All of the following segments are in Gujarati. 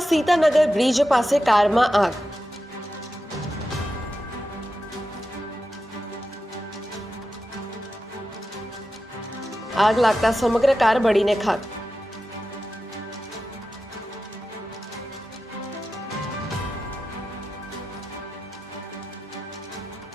સીતાનગર બ્રિજ પાસે કારમાં આગ. આગ લાગતા સમગ્ર કાર બળીને ખાક.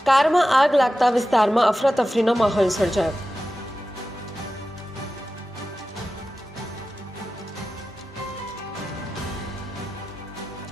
કારમાં આગ લાગતા વિસ્તારમાં અફરાતફરીનો માહોલ સર્જાયો.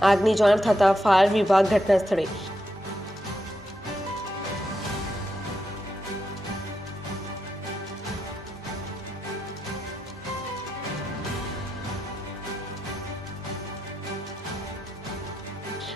આગની જાણ થતાં ફાયર વિભાગ ઘટના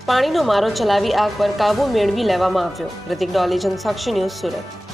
પાણીનો મારો ચલાવી આગ પર કાબુ મેળવી લેવામાં આવ્યો. પ્રતિક ડોલીજન સાક્ષી ન્યૂઝ સુરત.